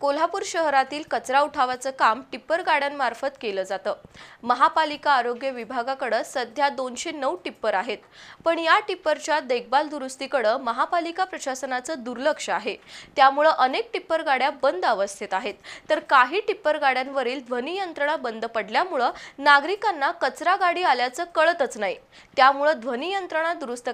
कोल्हापूर शहरातील कचरा उठावाचं काम टिप्पर गाड्यांमार्फत केलं जातं. महापालिका आरोग्य विभागाकडं सध्या दोनशे नऊ टिप्पर आहेत. पण या टिप्परच्या देखभाल दुरुस्तीकडं महापालिका प्रशासनाचं दुर्लक्ष आहे. त्यामुळं अनेक टिप्पर गाड्या बंद अवस्थेत आहेत. तर काही टिप्पर गाड्यांवरील ध्वनी यंत्रणा बंद पडल्यामुळं नागरिकांना कचरा गाडी आल्याचं कळतच नाही. त्यामुळं ध्वनी यंत्रणा दुरुस्त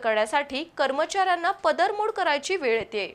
करण्यासाठी कर्मचाऱ्यांना पदरमोड करायची वेळ येते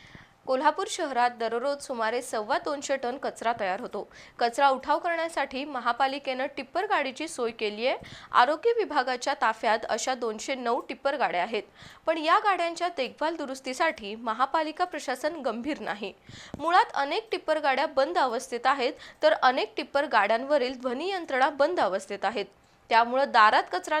कोल्हापूर शहरात दररोज सुमारे सव्वा दोनशे टन कचरा तयार होतो. कचरा उठाव करण्यासाठी महापालिकेनं टिप्पर गाडीची सोय केली आहे आरोग्य विभागाच्या ताफ्यात अशा दोनशे नऊ टिप्पर गाड्या आहेत. पण या गाड्यांच्या देखभाल दुरुस्तीसाठी महापालिका प्रशासन गंभीर नाही. मुळात अनेक टिप्पर गाड्या बंद अवस्थेत आहेत तर अनेक टिप्पर गाड्यांवरील ध्वनी यंत्रणा बंद अवस्थेत आहेत. त्यामुळं दारात कचरा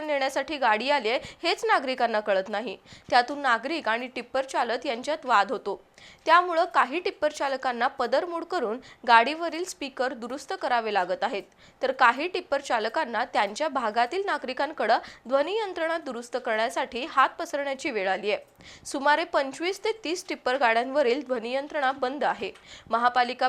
नेण्यासाठी गाडी आली आहे हेच नागरिकांना कळत नाही. त्यातून नागरिक आणि टिप्पर चालक यांच्यात वाद होतो. त्यामुळं काही टिप्पर चालकांना पदरमोड करून गाडीवरील स्पीकर दुरुस्त करावे लागत आहेत. तर काही टिप्पर चालकांना त्यांच्या भागातील नागरिकांकडं ध्वनी यंत्रणा दुरुस्त करण्यासाठी हात पसरण्याची वेळ आली आहे. सुमारे पंचवीस ते तीस टिप्पर गाड्यांवरील ध्वनी यंत्रणा बंद आहे. महापालिका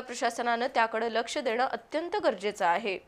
प्रशासनानं त्याकडे लक्ष देणं अत्यंत गरजेचं आहे.